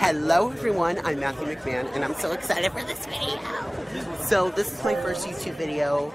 Hello everyone, I'm Matthew MacMahon and I'm so excited for this video. So this is my first YouTube video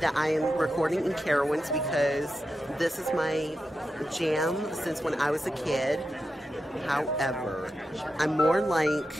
that I am recording in Carowinds because this is my jam since when I was a kid. However, I'm more like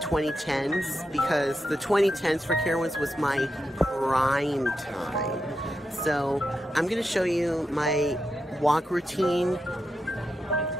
2010s because the 2010s for Carowinds was my prime time. So I'm going to show you my walk routine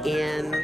and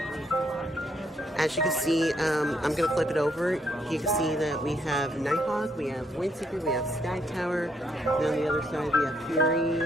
as you can see, um, I'm going to flip it over. You can see that we have Nighthawk, we have Windseeker, we have Sky Tower, and on the other side we have Fury.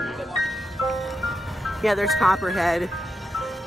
Yeah, there's Copperhead.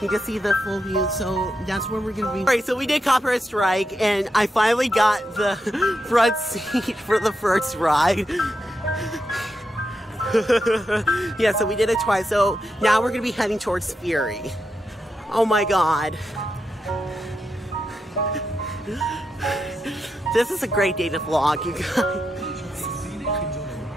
You can see the full view, so that's where we're going to be. Alright, so we did Copperhead Strike, and I finally got the front seat for the first ride. yeah, so we did it twice, so now we're going to be heading towards Fury. Oh my god. This is a great day to vlog, you guys.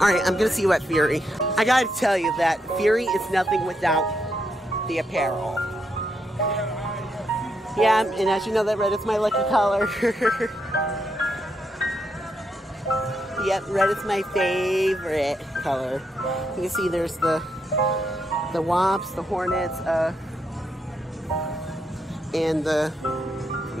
Alright, I'm gonna see you at Fury. I gotta tell you that Fury is nothing without the apparel. Yeah, and as you know, that red is my lucky color. yep, red is my favorite color. You can see there's the the Wops, the Hornets, uh, and the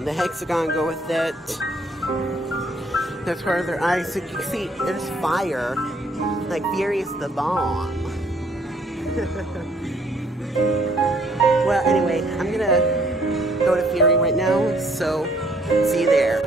the hexagon go with it. That's part of their eyes. So you can see there's fire. Like Fury is the bomb. well, anyway, I'm gonna go to Fury right now. So see you there.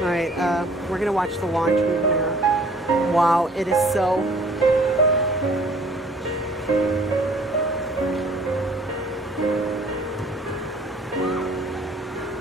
All right, uh, we're gonna watch the launch from here. Wow, it is so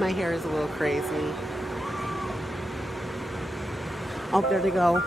My hair is a little crazy. Oh, there they go.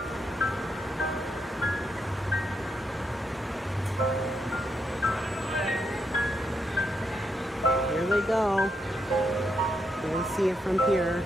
Here they go. You can see it from here.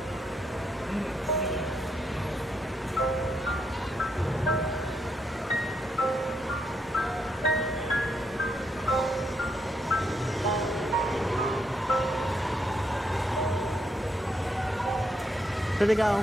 There they go.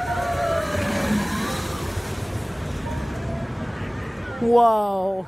Whoa.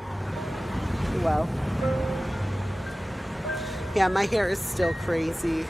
Well. Yeah, my hair is still crazy.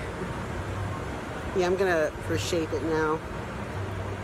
Yeah, I'm gonna reshape it now.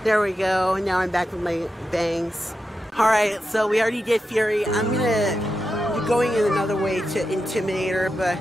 There we go. Now I'm back with my bangs. Alright, so we already did Fury. I'm gonna be going in another way to Intimidator, but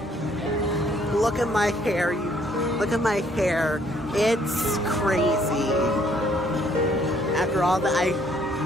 look at my hair. You look at my hair. It's crazy. After all the I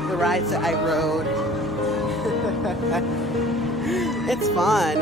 the rides that I rode. it's fun.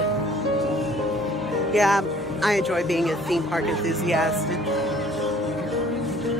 Yeah, I enjoy being a theme park enthusiast.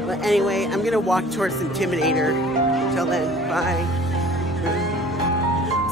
But anyway, I'm gonna walk towards Intimidator. Until then, bye.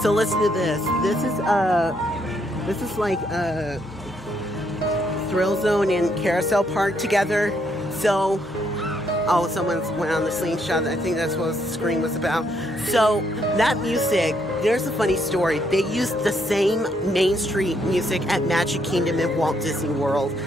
So listen to this. This is uh this is like a thrill zone and carousel park together. So, oh, someone went on the slingshot. I think that's what the screen was about. So, that music, there's a funny story. They used the same Main Street music at Magic Kingdom and Walt Disney World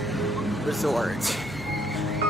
Resort.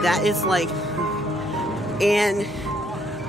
That is like, and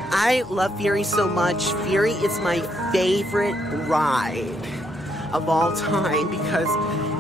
I love Fury so much. Fury is my favorite ride of all time because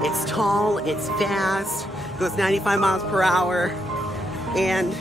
it's tall, it's fast, goes 95 miles per hour, and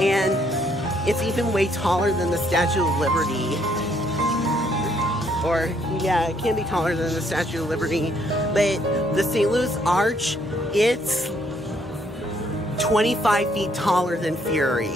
and it's even way taller than the Statue of Liberty. Or yeah, it can be taller than the Statue of Liberty, but the St. Louis Arch, it's 25 feet taller than Fury.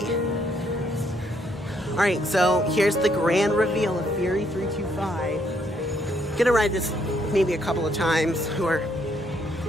Alright, so here's the grand reveal of Fury 325. Gonna ride this maybe a couple of times, or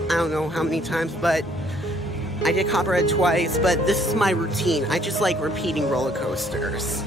I don't know how many times, but I did Copperhead twice, but this is my routine. I just like repeating roller coasters.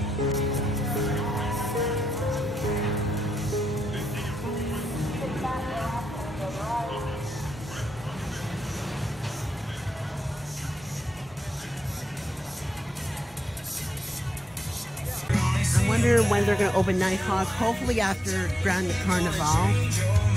I wonder when they're going to open Nighthawk. Hopefully after Grand Carnivale.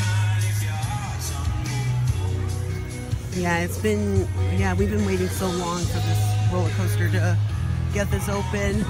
Yeah, it's been, yeah, we've been waiting so long for this roller coaster to get this open.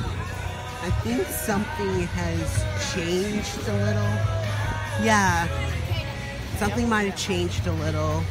I think something has changed a little. Yeah, something might have changed a little.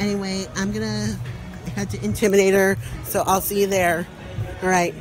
Anyway, I'm gonna head to Intimidator, so I'll see you there. All right.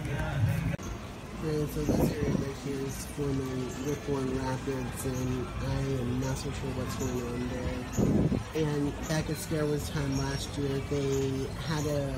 And so this area right here is formerly Rip Roarin' Rapids, and I am not so sure what's going on there. And back at SCarowinds time last year, they had a,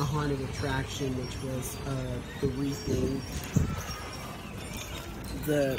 a haunted attraction, which was uh, the Reaping. The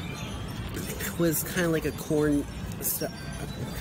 was kind of like a corn,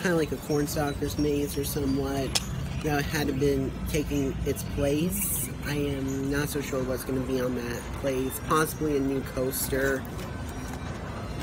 kind of like a cornstalker's maze or somewhat that had been taking its place. I am not so sure what's going to be on that place. Possibly a new coaster.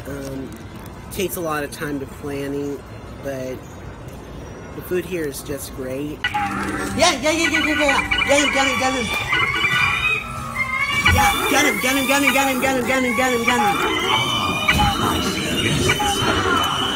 Um, takes a lot of time to planning, but the food here is just great. Yeah, yeah, yeah, yeah, yeah, yeah. Get him, get him, get him. Yeah, get him, get him, get him, get him, get him, get him, get him, get him.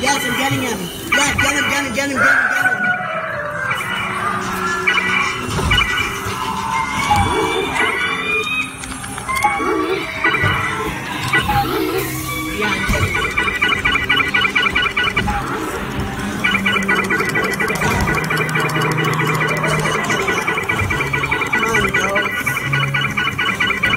Yes, I'm getting him. Yeah, get him, get him, get him, get him, get him.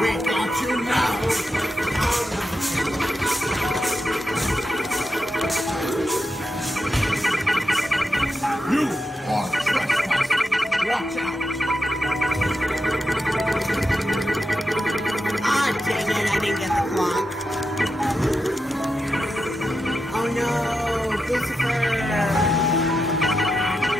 We got you now.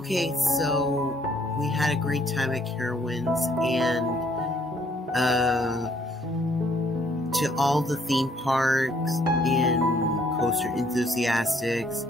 Okay, so we had a great time at Carowinds, and uh, to all the theme parks and coaster enthusiasts,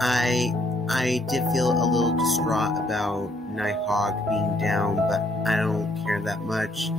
I I did feel a little distraught about Nighthawk being down, but I don't care that much.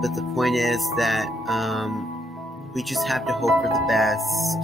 But the point is that um, we just have to hope for the best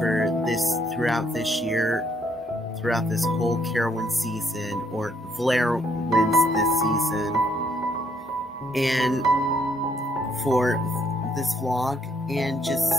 for this throughout this year throughout this whole Carowinds season, or Vlaire wins this season. And for this vlog, and just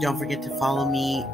don't forget to follow me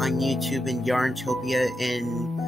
on YouTube and Yarntopia, and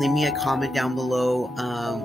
leave me a comment down below um,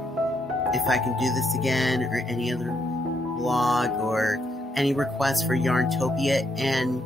if I can do this again, or any other vlog, or any requests for Yarntopia, and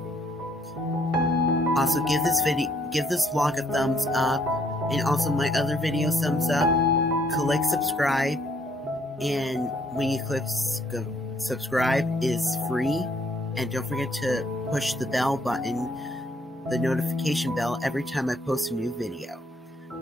also give this video give this vlog a thumbs up and also my other video thumbs up. Click subscribe and when you click subscribe is free. And don't forget to push the bell button, the notification bell, every time I post a new video.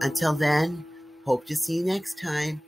Until then, hope to see you next time.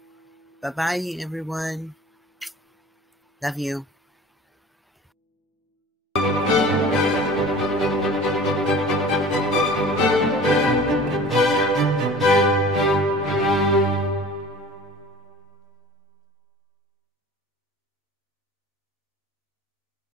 Bye bye, everyone. Love you.